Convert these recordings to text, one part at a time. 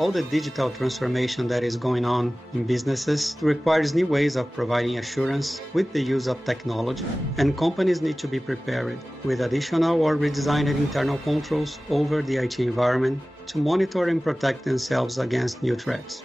all the digital transformation that is going on in businesses requires new ways of providing assurance with the use of technology, and companies need to be prepared with additional or redesigned internal controls over the IT environment to monitor and protect themselves against new threats.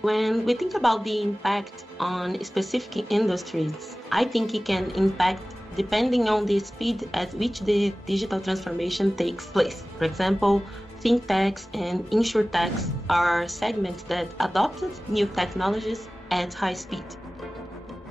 When we think about the impact on specific industries, I think it can impact depending on the speed at which the digital transformation takes place. For example, fintechs and insurtechs are segments that adopted new technologies at high speed.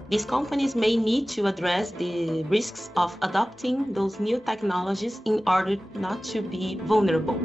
These companies may need to address the risks of adopting those new technologies in order not to be vulnerable.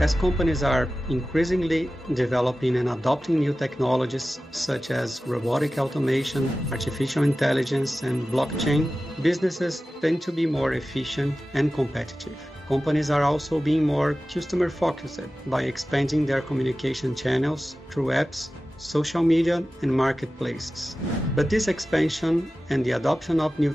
As companies are increasingly developing and adopting new technologies such as robotic automation, artificial intelligence, and blockchain, businesses tend to be more efficient and competitive. Companies are also being more customer focused by expanding their communication channels through apps social media, and marketplaces. But this expansion and the adoption of new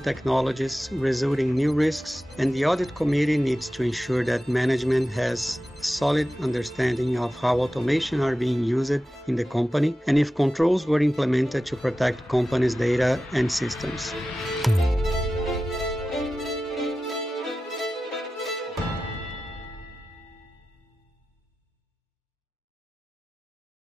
technologies result in new risks, and the audit committee needs to ensure that management has a solid understanding of how automation are being used in the company and if controls were implemented to protect companies' data and systems.